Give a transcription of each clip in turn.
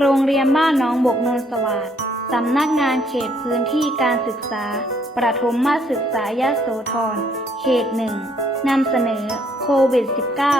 โรงเรียนบ้านน้องบกนนสวัสดสำนักงานเขตพื้นที่การศึกษา ประถมมาศึกษายะโสธร เขตหนึ่งนำเสนอโควิด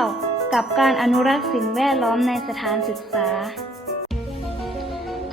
-19 กับการอนุรักษ์สิ่งแวดล้อมในสถานศึกษา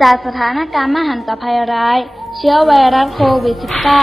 จากสถานการณ์มหันตภัยร้าย เชื้อไวรัสโควิด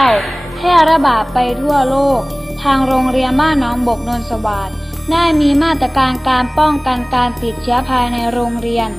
-19 แพร่ระบาดไปทั่วโลก ทางโรงเรียนบ้านน้องบกนนสวัสดได้มีมาตรการการป้องกันการติดเชื้อภายในโรงเรียน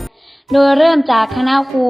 โดยเริ่มจากคณะครู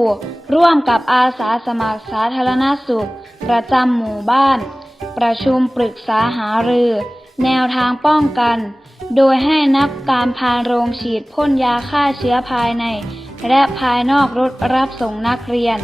ร่วมกับอาสาสมัครสาธารณสุข ประจำหมู่บ้าน ประชุมปรึกษาหารือ แนวทางป้องกัน โดยให้นักการพานโรงฉีดพ่นยาฆ่าเชื้อภายใน และภายนอกรถรับส่งนักเรียน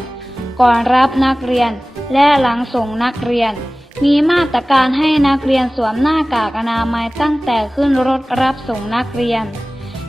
ก่อนรับนักเรียน และหลังส่งนักเรียน มีมาตรการให้นักเรียนสวมหน้ากากอนามัยตั้งแต่ขึ้นรถรับส่งนักเรียน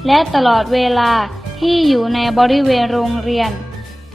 และตลอดเวลา ที่อยู่ในบริเวณโรงเรียน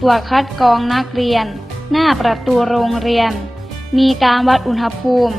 ตรวจคัดกรองนักเรียน หน้าประตูโรงเรียน มีการวัดอุณหภูมิ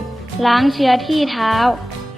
ล้างเชื้อที่เท้า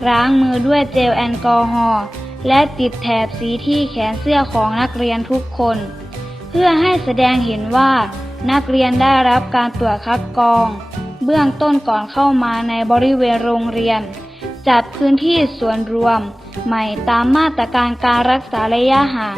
ล้างมือด้วยเจลแอลกอฮอล์และติดแถบสีที่แขนเสื้อของนักเรียนทุกคน เพื่อให้แสดงเห็นว่า นักเรียนได้รับการตรวจคัดกรอง เบื้องต้นก่อนเข้ามาในบริเวณโรงเรียน จัดพื้นที่ส่วนรวม ใหม่ตามมาตรการการรักษาระยะห่าง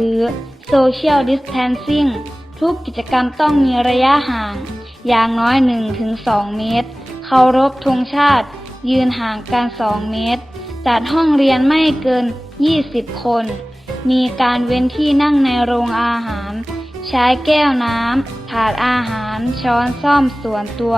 รือ Social Distancing ทุกกิจกรรมต้องมีระยะห่าง อย่างน้อย 1-2 เมตร เคารพธงชาติ ยืนห่างกัน 2 เมตร จัดห้องเรียนไม่เกิน 20 คน มีการเว้นที่นั่งในโรงอาหาร ใช้แก้วน้ำถาดอาหาร ช้อนซ่อมส่วนตัว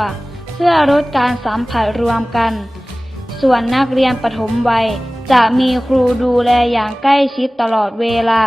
เพื่อลดการสัมผัสรวมกัน ส่วนนักเรียนปฐมวัย จะมีครูดูแลอย่างใกล้ชิดตลอดเวลา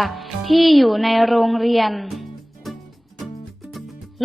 ที่อยู่ในโรงเรียน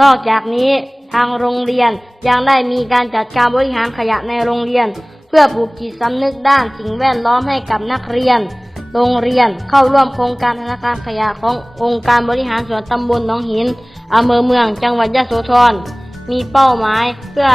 นอกจากนี้ทางโรงเรียนยังได้มีการจัดการบริหารขยะในโรงเรียน เพื่อปลูกจิตสำนึกด้านสิ่งแวดล้อมให้กับนักเรียน โรงเรียนเข้าร่วมโครงการธนาคารขยะขององค์การบริหารส่วนตำบลหนองหินอำเภอเมืองจังหวัดยะโสธรมีเป้าหมายเพื่อ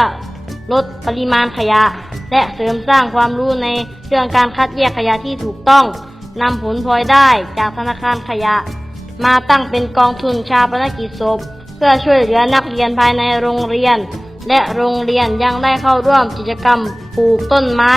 ลดปริมาณขยะ และเสริมสร้างความรู้ในเรื่องการคัดแยกขยะที่ถูกต้องนำผลพลอยได้จากธนาคารขยะ มาตั้งเป็นกองทุนชาปนกิจศพ เพื่อช่วยเหลือนักเรียนภายในโรงเรียน และโรงเรียนยังได้เข้าร่วมกิจกรรมปลูกต้นไม้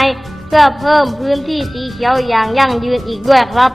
เพื่อเพิ่มพื้นที่สีเขียวอย่างยั่งยืนอีกด้วยครับ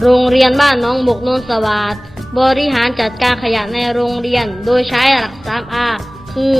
โรงเรียนบ้านน้องบกนนสวัสดบริหารจัดการขยะในโรงเรียน โดยใช้หลัก 3R คือ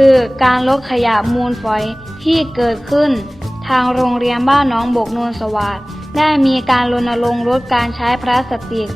คือการลดขยะมูลฝอยที่เกิดขึ้น ทางโรงเรียนบ้านหน้องบกโนนสวัสดได้มีการรณรงค์ลดการใช้พลาสติก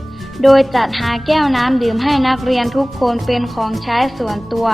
โดยจัดหาแก้วน้ำดื่มให้นักเรียนทุกคนเป็นของใช้ส่วนตัว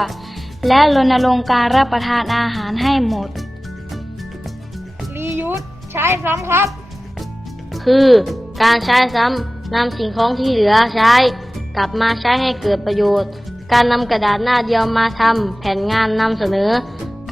และรณรงค์การรับประทานอาหารให้หมด reuse ใช้ซ้ำครับ คือการใช้ซ้ำนำสิ่งของที่เหลือใช้ กลับมาใช้ให้เกิดประโยชน์ การนำกระดาษหน้าเดียวมาทำแผนงานนำเสนอ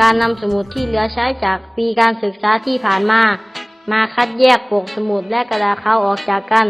การนำสมุดที่เหลือใช้จากปีการศึกษาที่ผ่านมา มาคัดแยกปกสมุดและกระดาษขาวออกจากกัน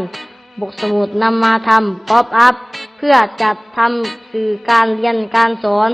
ปกสมุดนำมาทำป๊อปอัพเพื่อจัดทำสื่อการเรียนการสอน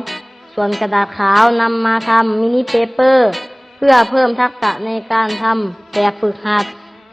ส่วนกระดาษขาวนำมาทำมินิเปเปอร์ เพื่อเพิ่มทักษะในการทำแบบฝึกหัด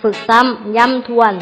ฝึกซ้ำย้ำทวน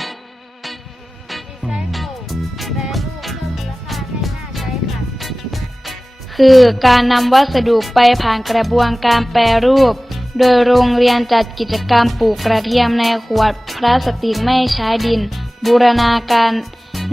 คือการนำวัสดุไปผ่านกระบวนการแปรรูป โดยโรงเรียนจัดกิจกรรมปลูกกระเทียมในขวดพลาสติกไม่ใช้ดิน บูรณาการ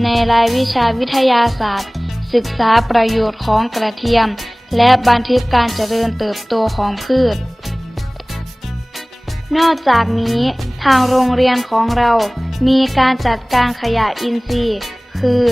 ในรายวิชาวิทยาศาสตร์ ศึกษาประโยชน์ของกระเทียม และบันทึกการเจริญเติบโตของพืช นอกจากนี้ทางโรงเรียนของเรามีการจัดการขยะอินทรีย์ คือ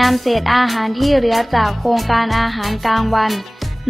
นำเศษอาหารที่เหลือจากโครงการอาหารกลางวัน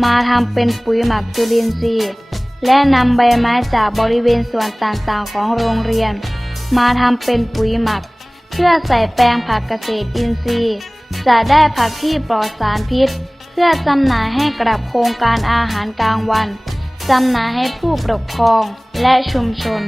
มาทำเป็นปุ๋ยหมักจุลินทรีย์ และนำใบไม้จากบริเวณส่วนต่างๆของโรงเรียน มาทำเป็นปุ๋ยหมัก เพื่อใส่แปลงผักเกษตรอินทรีย์ จะได้ผักที่ปลอดสารพิษ เพื่อจำหน่ายให้กับโครงการอาหารกลางวันจำหน่ายให้ผู้ปกครองและชุมชน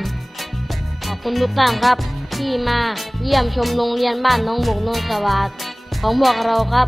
ขอบคุณทุกท่านครับที่มาเยี่ยมชมโรงเรียนบ้านน้องบกนนสวัสด ของบอกเราครับ